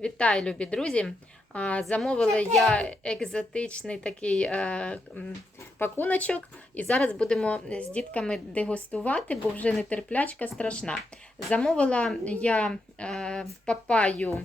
Вітаю, любі друзі! Замовила я екзотичний такий е, пакуночок, і зараз будемо з дітками дегустувати, бо вже нетерплячка страшна. Замовила я е, папаю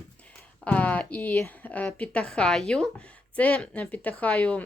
і е, пітахаю. Це пітахаю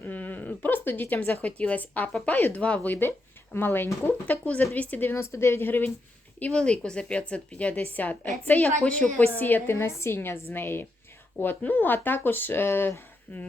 просто дітям захотілось, а папаю два види: маленьку, таку за 299 гривень, і велику за 550. Я Це я хочу посіяти насіння з неї. От, ну, а також е,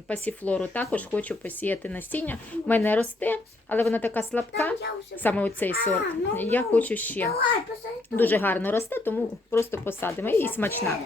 пасіфлору також хочу посіяти насіння. У мене росте, але вона така слабка, саме оцей сорт. ну, Я хочу ще. Дуже гарно росте, тому просто посадимо. І смачна.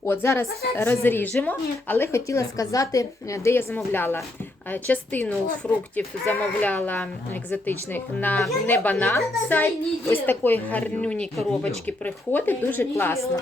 От зараз розріжемо, але хотіла сказати, е, де я замовляла. Е, Частину фруктів замовляла екзотичних на не банан сайт. Ось такої гарнюні коробочки приходить, дуже класно.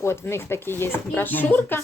От в них такі є брошурка.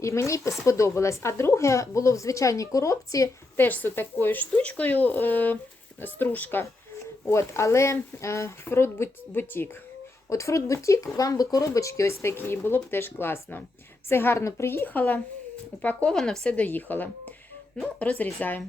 І мені сподобалось. А друге було в звичайній коробці, теж з такою штучкою е, стружка. От, але е, фрут Бут- бутік. От фрут бутік, вам би коробочки ось такі, було б теж класно. Все гарно приїхало, упаковано, все доїхало. Ну, розрізаємо.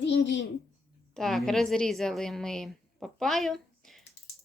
Дінь-дінь. Так, Мгм. розрізали ми папаю.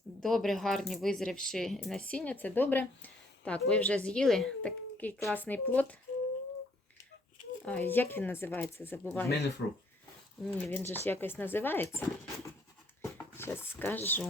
Добре, гарні визрівші насіння, це добре. Так, ви вже з'їли такий класний плод. А, як він називається? Забуваю. Зміни. Ні, він же ж якось називається. Зараз скажу.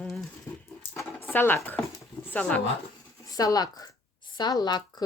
Салак. Салак. Салак. Салак.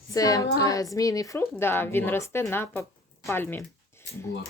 Це Салак. е, змійний фрукт, да, він росте на па- пальмі. Була.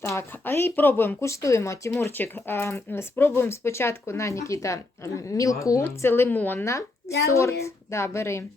Так, а і пробуємо, куштуємо, Тимурчик. А, спробуємо спочатку на Нікіта мілку, Ладно. це лимонна Я сорт. буду. Да, бери.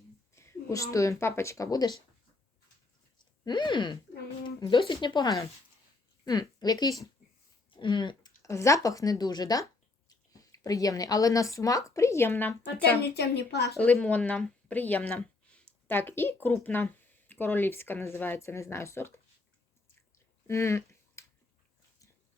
Куштуємо. Папочка, будеш? Мм, досить непогано. М, якийсь м, запах не дуже, да? Приємний, але на смак приємна. А Ця це нічим не пахне. лимонна, приємна. Так, і крупна, королівська називається, не знаю сорт. М.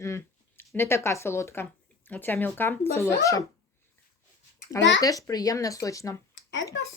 М. Не така солодка. Оця мілка Бажа? солодша. Але Да? теж приємна, сочна.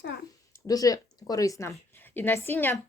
Це. Дуже корисна. І насіння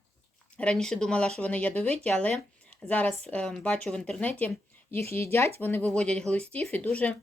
раніше думала, що вони ядовиті, але зараз е, бачу в інтернеті, їх їдять, вони виводять глистів і дуже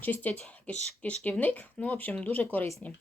чистять киш, кишківник. Ну, в общем, дуже корисні.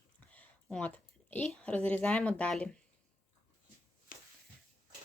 От. І розрізаємо далі.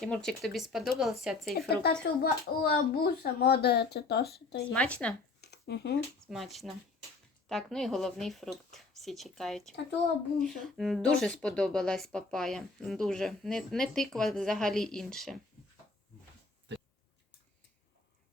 Тимурчик, тобі сподобався цей Це фрукт? та що у мода це то, що то є. Смачно? Угу. Смачно. Так, ну і головний фрукт. Всі чекають. Та то абуса. Дуже сподобалась папая. Дуже. Не, не тиква взагалі інше.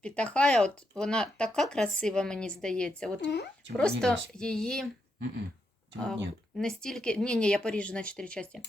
Пітахая, от вона така красива, мені здається. От М? просто її М-м. а, Ні. не стільки. Ні, ні, я поріжу на чотири частини.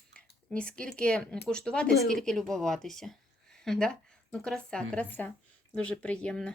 Не скільки куштувати, Бил. скільки любуватися. Да? Ну, краса, краса. Дуже приємно.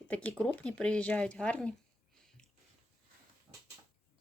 І такі крупні приїжджають, гарні.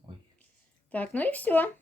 Ой. Так, ну і все.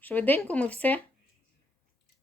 Швиденько ми все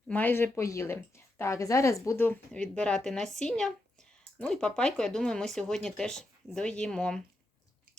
майже поїли. Так, зараз буду відбирати насіння. Ну і папайку, я думаю, ми сьогодні теж доїмо.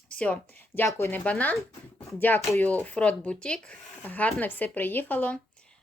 Все, дякую, не банан. Дякую, Фрот Бутік. Гарно все приїхало.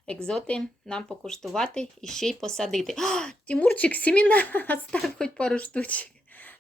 Екзоти нам покуштувати і ще й посадити. А, Тимурчик, сіміна! Став хоч пару штучок.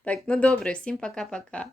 Так, ну добре, всім пока-пока.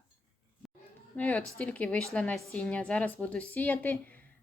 Ну і от стільки вийшло насіння. Зараз буду сіяти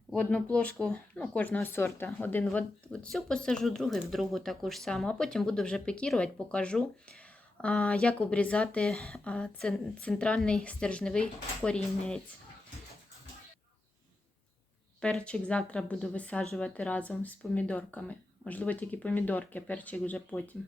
в одну плошку ну, кожного сорта. Один в цю посажу, другий в другу таку ж саму, а потім буду вже пекірувати, покажу, як обрізати центральний стержневий корінець. Перчик завтра буду висаджувати разом з помідорками. Можливо, тільки помідорки, а перчик вже потім.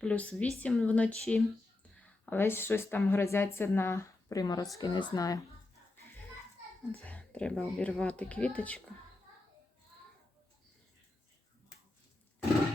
Плюс 8 вночі. Але щось там грозяться на приморозки, не знаю. Треба обірвати квіточку.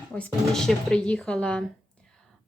Ось мені ще приїхала,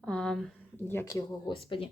а, як його, господі.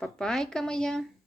Папайка моя.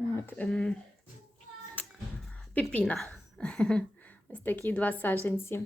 От, ем, піпіна. Ось такі два саджанці.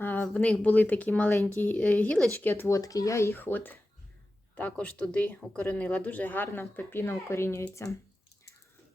В них були такі маленькі е, гілочки отводки, я їх от також туди укоренила. Дуже гарно пепіна укорінюється.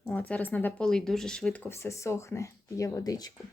От, зараз треба полить, дуже швидко все сохне, п'є водичку.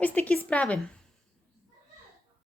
Ось такі справи.